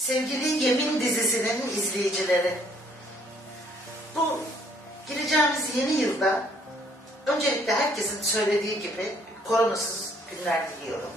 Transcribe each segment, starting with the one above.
Sevgili Yemin dizisinin izleyicileri. Bu gireceğimiz yeni yılda öncelikle herkesin söylediği gibi koronasız günler diliyorum.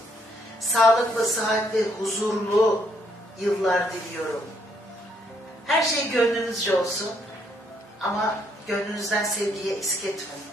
Sağlıklı, sıhhatli, huzurlu yıllar diliyorum. Her şey gönlünüzce olsun ama gönlünüzden sevgiyi eksik etmeyin.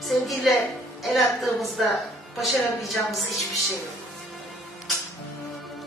Sevgiyle el attığımızda başaramayacağımız hiçbir şey yok.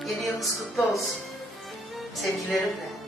Yeni yılınız kutlu olsun. Sevgilerimle.